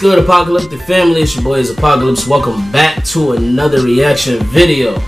Good, Apocalyptic family? It's your boys Apocalypse. Welcome back to another reaction video.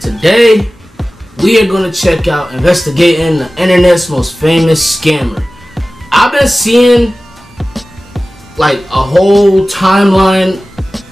Today, we are going to check out investigating the internet's most famous scammer. I've been seeing like a whole timeline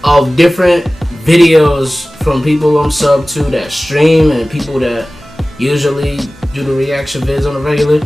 of different videos from people I'm sub to that stream and people that usually do the reaction vids on the regular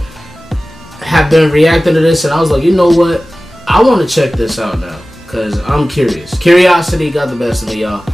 have been reacting to this and I was like, you know what? I want to check this out now because I'm curious. Curiosity got the best of me, y'all.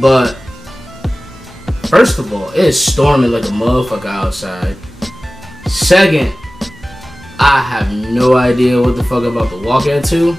But first of all, it's storming like a motherfucker outside. Second, I have no idea what the fuck I'm about to walk into.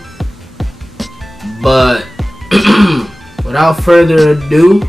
But without further ado,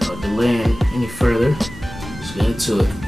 without delaying any further, let's get into it.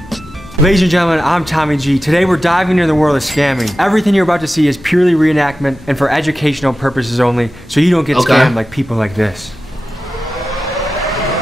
Ladies and gentlemen, I'm Tommy G. Today we're diving into the world of scamming. Everything you're about to see is purely reenactment and for educational purposes only, so you don't get Okay. scammed like people like this.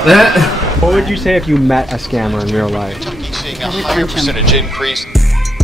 That What would you say if you met a scammer in real life? Seeing a higher percentage increase.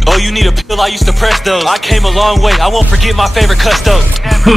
Oh, you need a pill? I used to press those. I came a long way. I won't forget my favorite custos.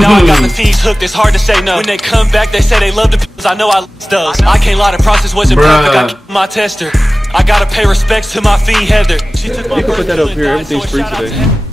now I got the fiends hooked. It's hard to say no. When they come back, they say they love the pills. I know I lost those. I can't lie. The process wasn't Bruh. perfect. I kept my tester. I gotta pay respects to my fiend Heather. She took my You can put that up here. Everything's free today.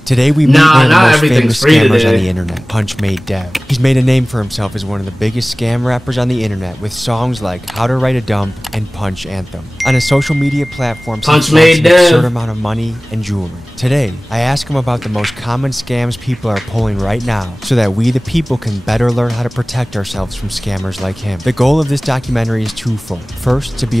Today we meet Nah, one of the most famous scammers today. on the internet, Punchmade Dev. He's made a name for himself as one of the biggest scam rappers on the internet with songs like How to Write a Dump and Punch Anthem. On his social media platforms, Punch he Made wants an Dev. absurd amount of money and jewelry. Today, I ask him about the most common scams people are pulling right now so that we the people can better learn how to protect ourselves from scammers like him. The goal of this documentary is twofold. First, to be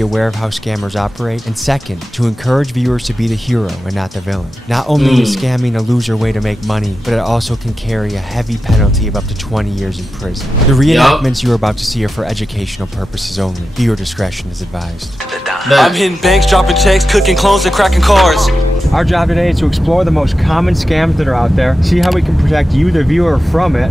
aware of how scammers operate, and second, to encourage viewers to be the hero and not the villain. Not only is hmm. scamming a loser way to make money, but it also can carry a heavy penalty of up to 20 years in prison. The reenactments you're about to see are for educational purposes only. Viewer discretion is advised. I'm hitting banks, dropping checks, cooking clones, and cracking cars. Our job today is to explore the most common scams that are out there, see how we can protect you, the viewer, from it,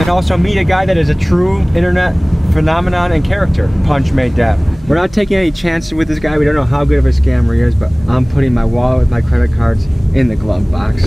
and also meet a guy that is a true internet phenomenon and character, Punchmade Dev. We're not taking any chances with this guy. We don't know how good of a scammer he is, but I'm putting my wallet with my credit cards in the glove box.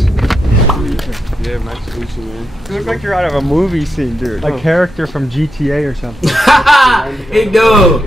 Yeah, nice to meet you, man. You look like you're out of a movie scene, dude. Like character from GTA or something. he do.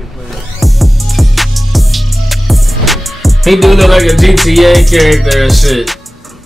He do look like a GTA character and shit.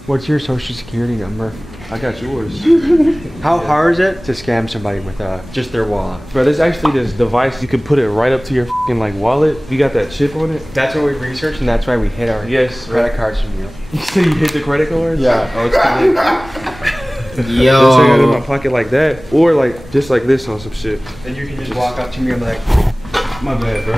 What's your social security number? I got yours. How hard is it to scam somebody with uh, just their wallet? Bro, there's actually this device you can put it right up to your fing like wallet. You got that chip on it? That's what we researched, and that's why we hit our Yes, credit right. cards from you. You said you hit the credit cards? Yeah. Oh, it's good. Yo. So I got it in my pocket like that, or like just like this on some shit. And you can just walk up to me and be like, My bad, bro.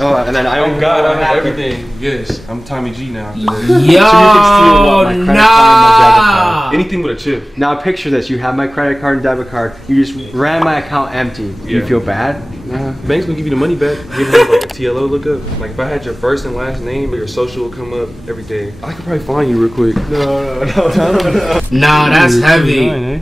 oh, and then I Oh God, I have everything. Yes, I'm Tommy G now. Yo, what, my credit card and my debit nah. Anything with a chip. Now picture this: you have my credit card and debit card. You just ran my account empty. You feel bad? Nah, bank's gonna give you the money back. Give you like a TLO lookup. Like if I had your first and last name, your social will come up every day. I could probably find you real quick. No, no, no, no, no. Nah, that's heavy. Eh?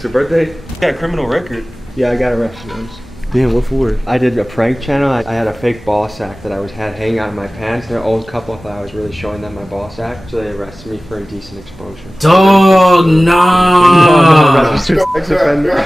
It's your birthday? You got a criminal record. Yeah, I got arrested once. Damn, what for? I did a prank channel. I, I had a fake ball sack that I was had hanging out of my pants. An old couple thought I was really showing them my ball sack, so they arrested me for indecent exposure. Dog, nah. Registered sex offender.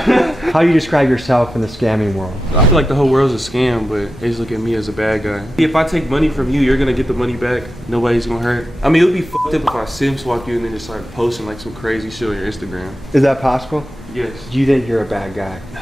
How do you describe yourself in the scamming world? I feel like the whole world's a scam, but they just look at me as a bad guy. If I take money from you, you're gonna get the money back. Nobody's gonna hurt. I mean, it would be fucked up if I SIM swap you and then just start posting like some crazy shit on your Instagram. Is that possible? Yes. Do you think you're a bad guy? Nah,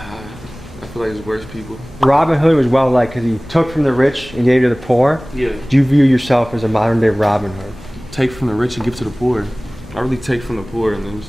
I feel like it's worse people. Robin Hood was well liked because he took from the rich and gave to the poor. Yeah. Do you view yourself as a modern day Robin Hood? Take from the rich and give to the poor. I really take from the poor and then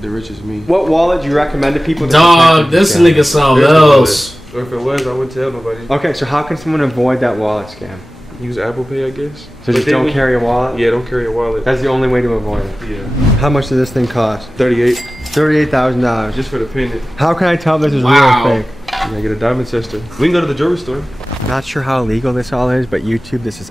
the rich is me. What wallet do you recommend to people? that Dog, this from scam? nigga something There's else. Or if it was, I wouldn't tell nobody. Okay, so how can someone avoid that wallet scam? Use Apple Pay, I guess. So But just don't we- carry a wallet? Yeah, don't carry a wallet. That's the only way to avoid it. yeah. How much does this thing cost? 38. $38,000. Just for the pendant. How can I tell this is Wow. real or fake? Gotta get a diamond tester. We can go to the jewelry store. Not sure how illegal this all is, but YouTube, this is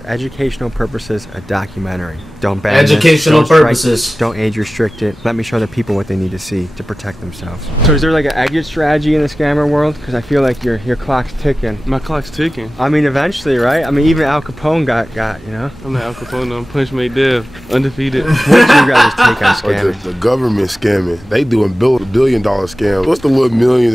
educational purposes, a documentary. Don't ban this, Educational don't purposes. this, Don't age restrict it. Let me show the people what they need to see to protect themselves. So is there like an exit strategy in the scammer world? Because I feel like your your clock's ticking. My clock's ticking. I mean, eventually, right? I mean, even Al Capone got got, you know? I'm not Al Capone. I'm Punchmade Dev. Undefeated. What's your guys' take on Or the, scamming? the government scamming. They doing bill, billion dollar scams. What's the little millions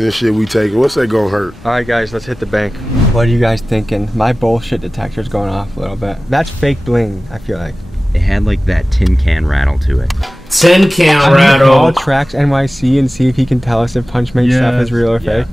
and shit we taking? What's that gonna hurt? All right, guys, let's hit the bank. What are you guys thinking? My bullshit detector's going off a little bit. That's fake bling, I feel like. It had like that tin can rattle to it. Tin can Can we rattle. call Trax NYC and see if he can tell us if Punchmade stuff is real or fake?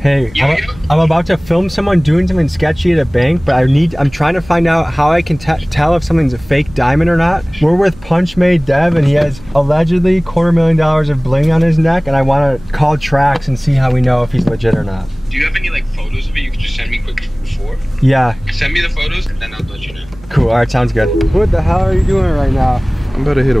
Hey, I'm, I'm about to film someone doing something sketchy at a bank, but I need. I'm trying to find out how I can te- tell if something's a fake diamond or not. We're with Punch Punchmade Dev, and he has allegedly quarter million dollars of bling on his neck, and I want to call Trax and see how we know if he's legit or not. Do you have any like photos of it? You could just send me quick before. Yeah, Send me the photos and then I'll let you know. cool. All right, sounds good. What the hell are you doing right now? I'm about to hit a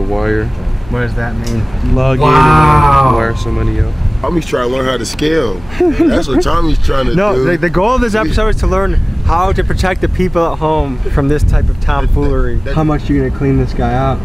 wire. What does that mean? Log Wow. in and wire somebody money out. Tommy's trying to learn how to scale. That's what Tommy's trying to No, do. the, the goal of this episode is to learn how to protect the people at home from this type of tomfoolery. How much you gonna clean this guy out?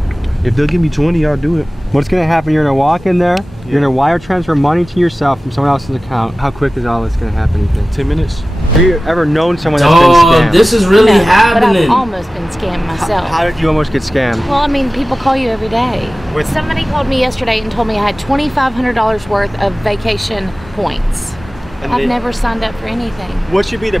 If they'll give me 20, I'll do it. What's gonna happen? You're gonna walk in there. You're gonna wire transfer money to yourself from someone else's account. How quick is all this gonna happen? You think? 10 minutes. Have you ever known someone that's Oh, been scammed? this is really No, But happening. I've almost been scammed myself. How did you almost get scammed? well, I mean, people call you every day. With- Somebody called me yesterday and told me I had $2,500 worth of vacation points. And I've they- never signed up for anything. What should be the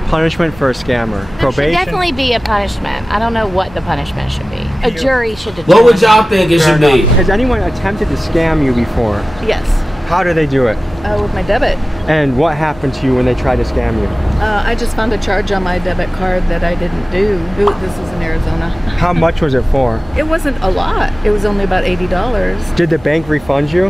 punishment for a scammer? There should definitely be a punishment. I don't know what the punishment should be. A jury should determine. what would y'all think it Fair should be? Has anyone attempted to scam you before? Yes, How do they do it? uh, with my debit. And what happened to you when they tried to scam you? Uh, I just found a charge on my debit card that I didn't do. Ooh, This is in Arizona. How much was it for? It wasn't a lot. It was only about eighty dollars. Did the bank refund you?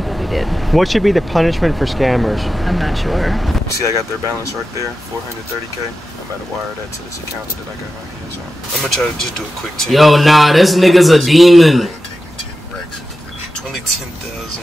We did. What should be the punishment for scammers? I'm not sure. See, I got their balance right there, 430k. I'm about to wire that to this account that I got right here. So I'm gonna try to just do a quick 10. Yo, nah, this nigga's a demon. Take him 10 racks. Only 10,000.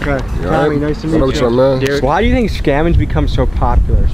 Okay, okay. You Tommy, alright? nice to meet up, you. son, man? Derek, Why do you think scammings become so popular?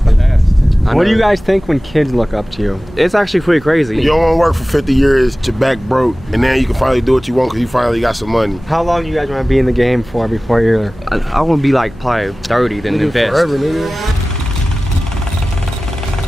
What do you guys think when kids look up to you? It's actually pretty crazy. You don't want to work for 50 years, your back broke, and then you can finally do what you want because you finally got some money. How long do you guys want to be in the game for before you're? I, I want to be like probably 30, then Nigga, invest. Forever, nigga.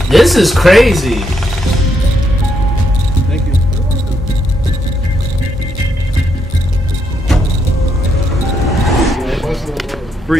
This is crazy.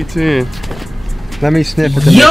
310. Let me sniff it. Yo!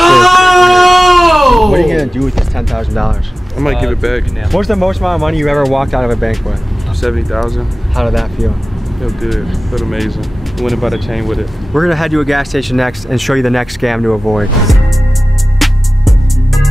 What are you gonna do with this ten thousand dollars? I might uh, give it back. Uh, What's the most amount of money you ever walked out of a bank with? Seventy thousand. How did that feel? Feel good. Felt amazing. Went about a chain with it. We're gonna head to a gas station next and show you the next scam to avoid.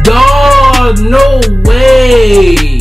Dog, no way!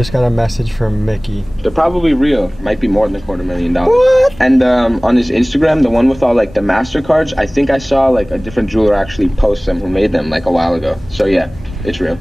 We just got a message from Mickey. They're probably real. Might be more than a quarter million dollars. What? And um, on his Instagram, the one with all like the Mastercards, I think I saw like a different jeweler actually post them who made them like a while ago. So yeah, it's real.